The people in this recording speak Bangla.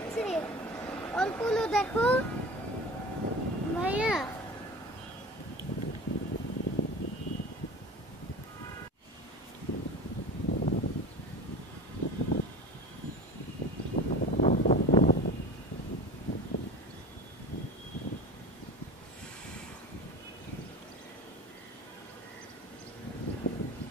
যাচ্ছে অল্প দেখো। ভাইয়া